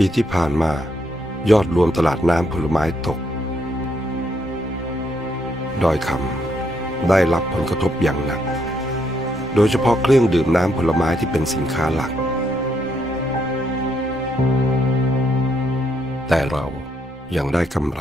ปีที่ผ่านมายอดรวมตลาดน้ำผลไม้ตก ดอยคำได้รับผลกระทบอย่างหนัก โดยเฉพาะเครื่องดื่มน้ำผลไม้ที่เป็นสินค้าหลัก แต่เรายังได้กำไร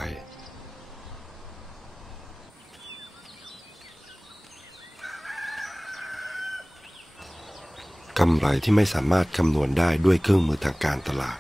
กำไรที่ไม่สามารถคำนวณได้ด้วยเครื่องมือทางการตลาด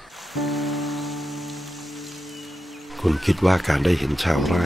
คุณคิดว่าการได้เห็นชาวไร่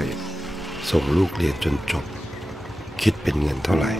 ส่งลูกเรียนจนจบ คิดเป็นเงินเท่าไหร่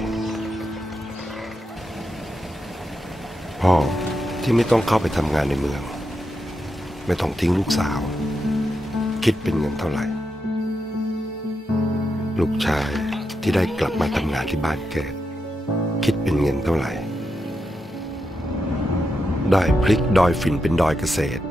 พ่อที่ไม่ต้องเข้าไปทำงานในเมือง ไม่ต้องทิ้งลูกสาว คิดเป็นเงินเท่าไหร่ ลูกชายที่ได้กลับมาทำงานที่บ้านเกิด คิดเป็นเงินเท่าไหร่ ได้พลิกดอยฝิ่นเป็นดอยเกษตร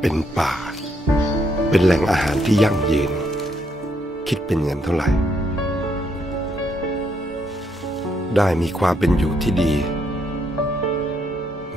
เป็นป่า เป็นแหล่งอาหารที่ยั่งยืน คิดเป็นเงินเท่าไหร่ ได้มีความเป็นอยู่ที่ดี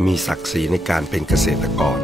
มีศักดิ์ศรีในการเป็นเกษตรกร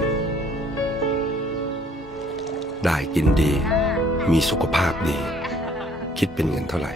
ได้กินดี มีสุขภาพดี คิดเป็นเงินเท่าไหร่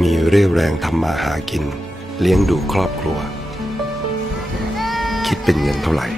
มีเรี่ยวแรงทำมาหากิน เลี้ยงดูครอบครัว คิดเป็นเงินเท่าไหร่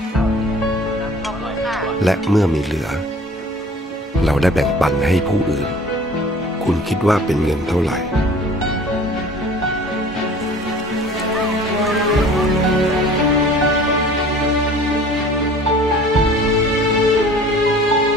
และเมื่อมีเหลือ เราได้แบ่งปันให้ผู้อื่น คุณคิดว่าเป็นเงินเท่าไหร่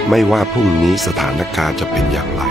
ไม่ว่าพรุ่งนี้สถานการณ์จะเป็นอย่างไร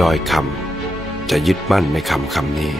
ดอยคำจะยึดมั่นในคำคำนี้